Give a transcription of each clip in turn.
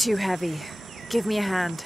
too heavy. Give me a hand.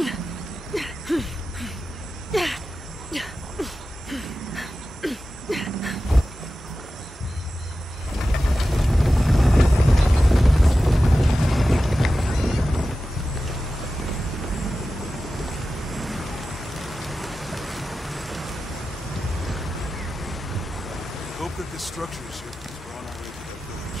Hope that this structure is here because we're on our way to that village.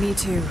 Me too.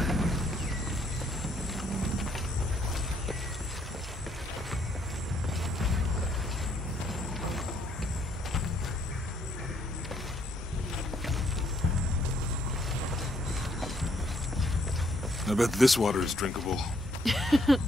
I bet this water is drinkable.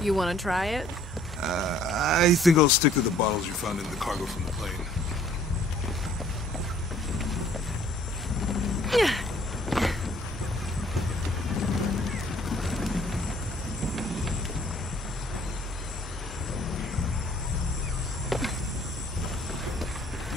You want to try it? Uh, I think I'll stick to the bottles you found in the cargo from the plane.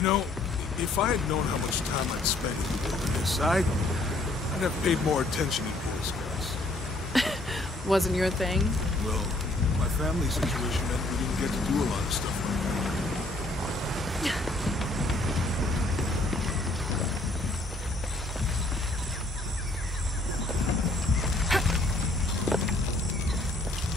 You know, if I had known how much time I'd spend in the wilderness, I'd, I'd have paid more attention in Boy Scouts. Wasn't your thing? Well, my family situation meant we didn't get to do a lot of stuff like that.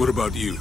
What about you?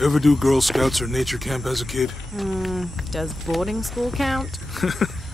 Ever do Girl Scouts or nature camp as a kid? Hmm, does boarding school count?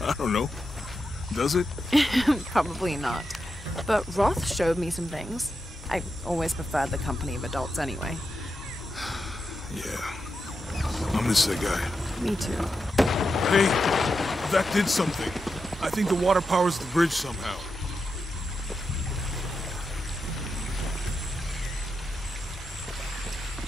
I don't know. Does it? Probably not. But Roth showed me some things. I always preferred the company of adults anyway. Yeah. I'm the sick guy. Me too. Hey, that did something. I think the water powers the bridge somehow.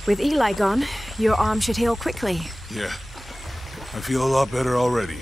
With Eli gone, your arm should heal quickly. Yeah. I feel a lot better already.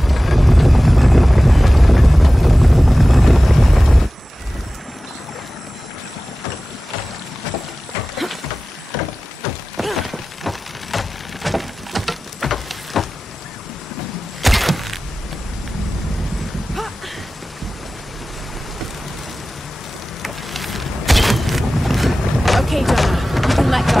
Okay, Jonah, you can let go.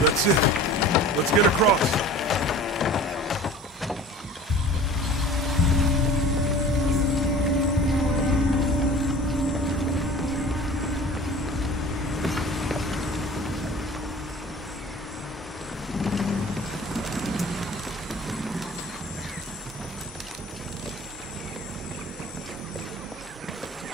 That's it. Get across.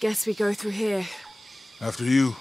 Guess we go through here. After you.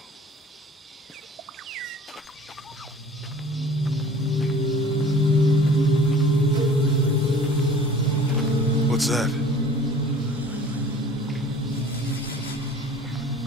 What's that?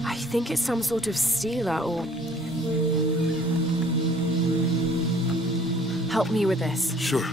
I think it's some sort of sealer or. Help me with this. Sure.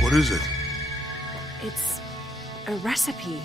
What is it? It's a recipe.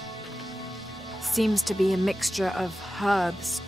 Seems to be a mixture of herbs.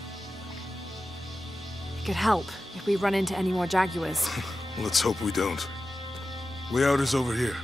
It could help if we run into any more jaguars. Let's hope we don't. Way out is over here.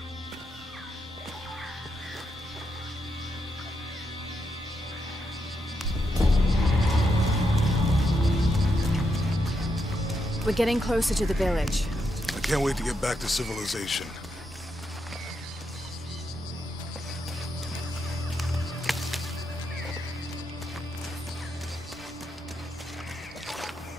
We're getting closer to the village. I can't wait to get back to civilization.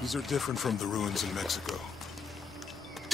These are different from the ruins in Mexico.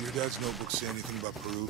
Your dad's notebook say anything about Peru?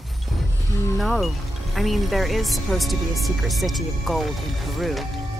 No. I mean, there is supposed to be a secret city of gold in Peru.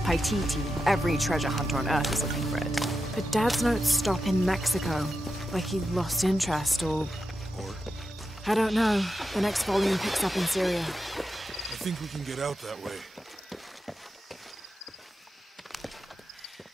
Paititi. Every treasure hunter on Earth is looking for it. But Dad's notes stop in Mexico. Like he lost interest or. Or? I don't know. The next volume picks up in Syria. Think we can get out that way.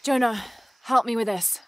Jonah, help me with this.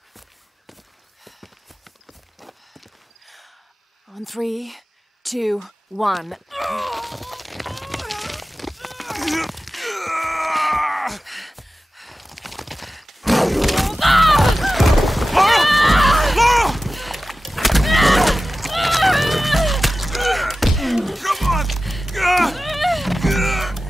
On three, two, one.